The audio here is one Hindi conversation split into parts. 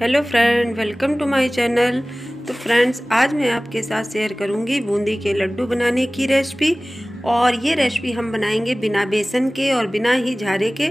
Hello friend, welcome to my channel. तो फ्रेंड्स, आज मैं आपके साथ शेयर करूँगी बूंदी के लड्डू बनाने की रेसिपी। और ये रेसिपी हम बनाएँगे बिना बेसन के और बिना ही झारे के।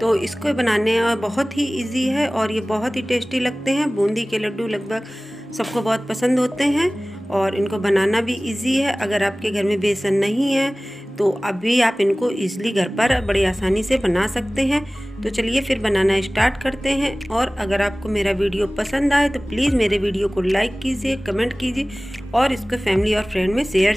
तो इसको बनाने बहुत ही इजी है और ये बहुत ही टेस्टी लगते हैं। बूंदी के लड्डू लगभग सबको बहुत पसंद होते हैं और इनको बनाना भी इजी है। अगर आपके घर में बेसन नहीं है तो अभी आप इनको इजली घर पर बड़ी आसानी से बना सकते हैं। तो चलिए फिर बनाना स्टार्ट करते हैं और अगर आपको मेरा वीडियो पसंद आए तो प्लीज़ मेरे वीडियो को लाइक कीजिए कमेंट कीजिए और इसको फैमिली और फ्रेंड में शेयर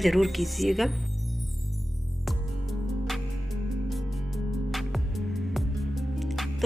ज़रूर कीजिएगा।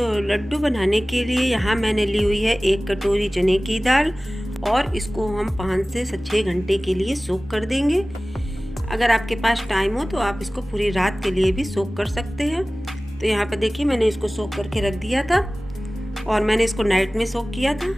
तो लड्डू बनाने के लिए यहाँ मैंने ली हुई है एक कटोरी चने की दाल और इसको हम पाँच से छः घंटे के लिए सोख कर देंगे। अगर आपके पास टाइम हो तो आप इसको पूरी रात के लिए भी सोख कर सकते हैं। तो यहाँ पर देखिए मैंने इसको सोख करके रख दिया था और मैंने इसको नाइट में सोख किया था।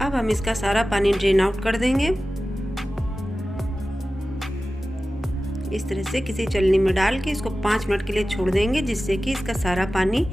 अब हम इसका सारा पानी ड्रेन आउट कर देंगे। इस तरह से किसी चलनी में डाल के इसको पाँच मिनट के लिए छोड़ देंगे, जिससे कि इसका सारा पानी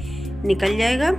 निकल जाएगा।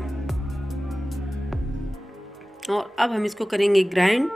और अब हम इसको करेंगे ग्राइंड।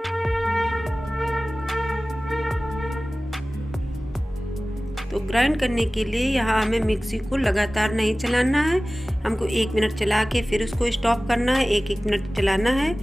तो ग्राइंड करने के लिए यहाँ हमें मिक्सी को लगातार नहीं चलाना है। हमको एक मिनट चला के फिर उसको स्टॉप करना है एक एक मिनट चलाना है,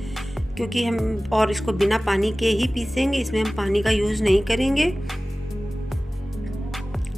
क्योंकि हम और इसको बिना पानी के ही पीसेंगे, इसमें हम पानी का यूज़ नहीं करेंगे।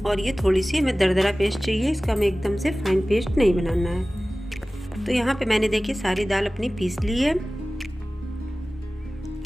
और ये थोड़ी सी हमें दरदरा पेस्ट चाहिए, इसका हमें एकदम से फाइन पेस्ट नहीं बनाना है। तो यहाँ पे मैंने देखिए सारी दाल अपनी पीस ली है।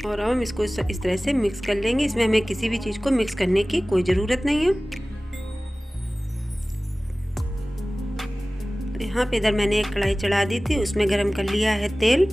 और हम इसको इस तरह से मिक्स कर लेंगे। इसमें हमें किसी भी चीज़ को मिक्स करने की कोई ज़रूरत नहीं है। तो यहाँ पे इधर मैंने एक कढ़ाई चढ़ा दी थी, उसमें गर्म कर लिया है तेल।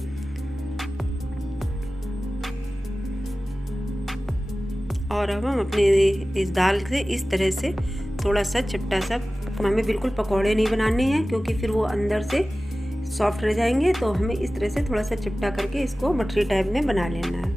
और अब हम अपने इस दाल से इस तरह से थोड़ा सा चट्टा सा हमें बिल्कुल पकौड़े नहीं बनाने हैं क्योंकि फिर वो अंदर से सॉफ्ट रह जाएँगे तो हमें इस तरह से थोड़ा सा चिपटा करके इसको मठरी टाइप में बना लेना है।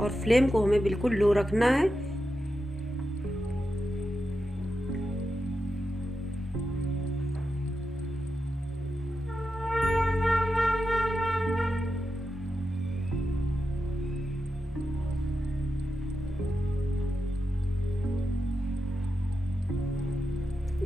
और फ्लेम को हमें बिल्कुल लो रखना है।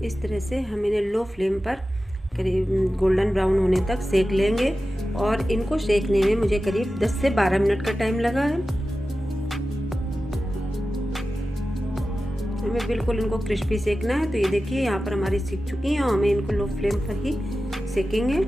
इस तरह से हम इन्हें लो फ्लेम पर करीब गोल्डन ब्राउन होने तक सेक लेंगे और इनको सेकने में मुझे करीब 10 से 12 मिनट का टाइम लगा है। हमें बिल्कुल इनको क्रिस्पी सेकना है तो ये देखिए यहाँ पर हमारी सीख चुकी हैं और हमें इनको लो फ्लेम पर ही सेकेंगे।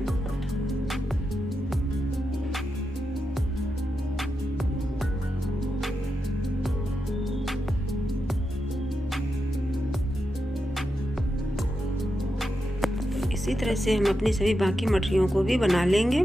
इसी तरह से हम अपनी सभी बाकी मठरियों को भी बना लेंगे।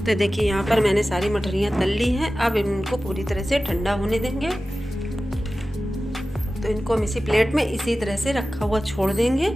तो देखिए, यहाँ पर मैंने सारी मठरियाँ तल ली हैं। अब इनको पूरी तरह से ठंडा होने देंगे। तो इनको हम इसी प्लेट में इसी तरह से रखा हुआ छोड़ देंगे,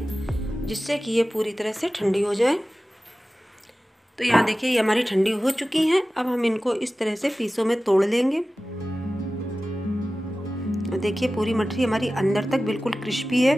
जिससे कि ये पूरी तरह से ठंडी हो जाए। तो यहाँ देखिए, ये हमारी ठंडी हो चुकी हैं। अब हम इनको इस तरह से पीसों में तोड़ लेंगे। देखिए, पूरी मठरी हमारी अंदर तक बिल्कुल क्रिस्पी है।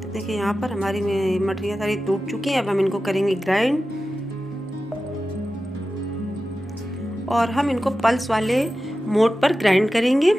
तो देखिए, यहाँ पर हमारी मठरियाँ सारी टूट चुकी हैं। अब हम इनको करेंगे ग्राइंड। और हम इनको पल्स वाले मोड पर ग्राइंड करेंगे।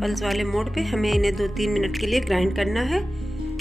पल्स वाले मोड पे हमें इन्हें दो तीन मिनट के लिए ग्राइंड करना है,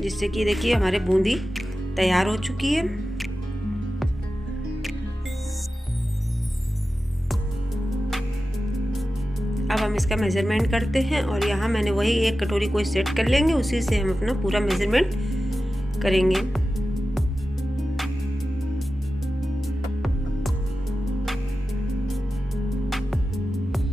जिससे कि देखिए हमारे बूंदी तैयार हो चुकी है। अब हम इसका मेज़रमेंट करते हैं और यहाँ मैंने वही एक कटोरी को सेट कर लेंगे, उसी से हम अपना पूरा मेज़रमेंट करेंगे।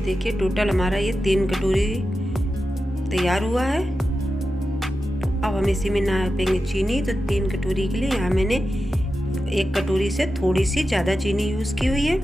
देखिए टोटल हमारा ये तीन कटोरी तैयार हुआ है। तो अब हम इसी में नापेंगे चीनी तो तीन कटोरी के लिए यहाँ मैंने एक कटोरी से थोड़ी सी ज़्यादा चीनी यूज़ की हुई है।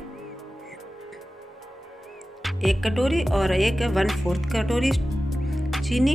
एक कटोरी और एक वन फोर्थ कटोरी चीनी।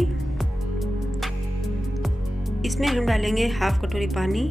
इसमें हम डालेंगे हाफ़ कटोरी पानी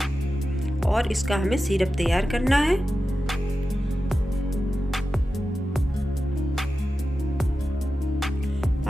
और इसका हमें सिरप तैयार करना है।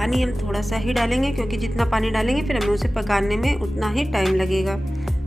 पानी हम थोड़ा सा ही डालेंगे, क्योंकि जितना पानी डालेंगे फिर हमें उसे पकाने में उतना ही टाइम लगेगा।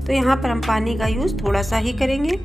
तो यहाँ पर हम पानी का यूज़ थोड़ा सा ही करेंगे।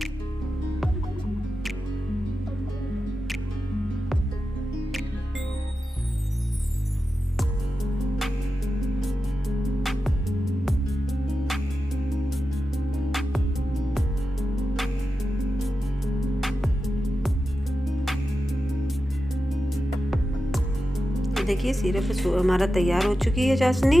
देखिए, सिरप हमारा तैयार हो चुकी है चाशनी।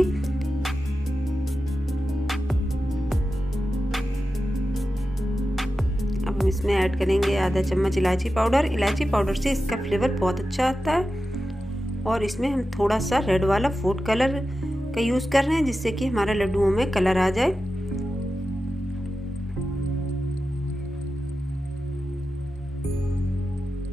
अब हम इसमें ऐड करेंगे आधा चम्मच इलायची पाउडर। इलायची पाउडर से इसका फ्लेवर बहुत अच्छा आता है और इसमें हम थोड़ा सा रेड वाला फ़ूड कलर का यूज़ कर रहे हैं जिससे कि हमारा लड्डुओं में कलर आ जाए।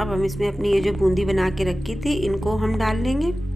अब हम इसमें अपनी ये जो बूंदी बना के रखी थी, इनको हम डाल लेंगे।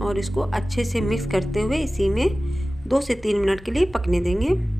और इसको अच्छे से मिक्स करते हुए इसी में दो से तीन मिनट के लिए पकने देंगे।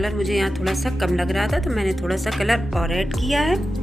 कलर मुझे यहाँ थोड़ा सा कम लग रहा था तो मैंने थोड़ा सा कलर और ऐड किया है।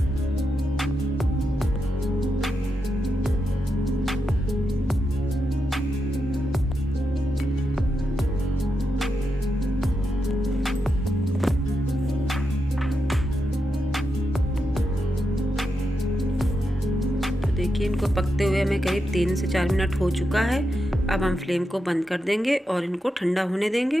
इनको पकते हुए हमें करीब तीन से चार मिनट हो चुका है। अब हम फ्लेम को बंद कर देंगे और इनको ठंडा होने देंगे।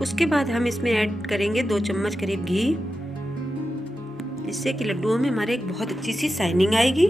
उसके बाद हम इसमें ऐड करेंगे दो चम्मच करीब घी। इससे कि लड्डुओं में हमारे एक बहुत अच्छी सी शाइनिंग आएगी।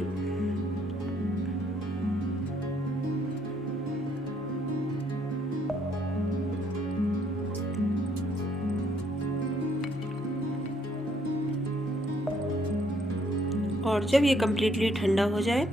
और जब ये कम्प्लीटली ठंडा हो जाए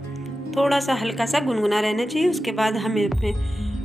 थोड़ा सा हल्का सा गुनगुना रहना चाहिए, उसके बाद हम अपने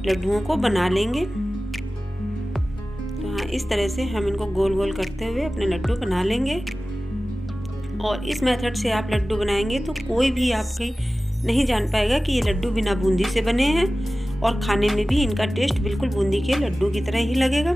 लड्डुओं को बना लेंगे। तो हाँ इस तरह से हम इनको गोल गोल करते हुए अपने लड्डू बना लेंगे। और इस मेथड से आप लड्डू बनाएँगे तो कोई भी आपके नहीं जान पाएगा कि ये लड्डू बिना बूंदी से बने हैं और खाने में भी इनका टेस्ट बिल्कुल बूंदी के लड्डू की तरह ही लगेगा।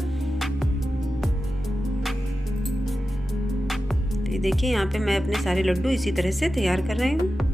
देखिए, यहाँ पे मैं अपने सारे लड्डू इसी तरह से तैयार कर रही हूँ।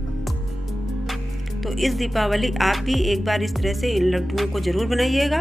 तो इस दीपावली आप भी एक बार इस तरह से इन लड्डुओं को ज़रूर बनाइएगा।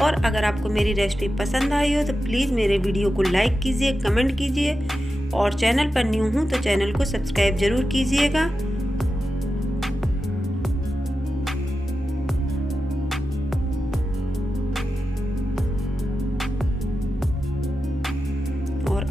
और अगर आपको मेरी रेसिपी पसंद आई हो तो प्लीज़ मेरे वीडियो को लाइक कीजिए, कमेंट कीजिए। और चैनल पर न्यू हूँ तो चैनल को सब्सक्राइब ज़रूर कीजिएगा।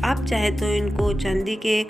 आप चाहे तो इनको चांदी के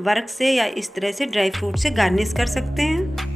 वर्क से या इस तरह से ड्राई फ्रूट से गार्निश कर सकते हैं।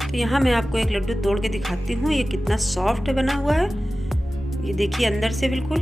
तो यहाँ मैं आपको एक लड्डू तोड़ के दिखाती हूँ। ये कितना सॉफ्ट बना हुआ है। ये देखिए अंदर से बिल्कुल।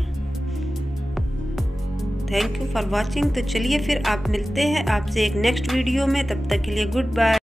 थैंक यू फॉर वॉचिंग तो चलिए फिर आप मिलते हैं आपसे एक नेक्स्ट वीडियो में। तब तक के लिए गुड बाय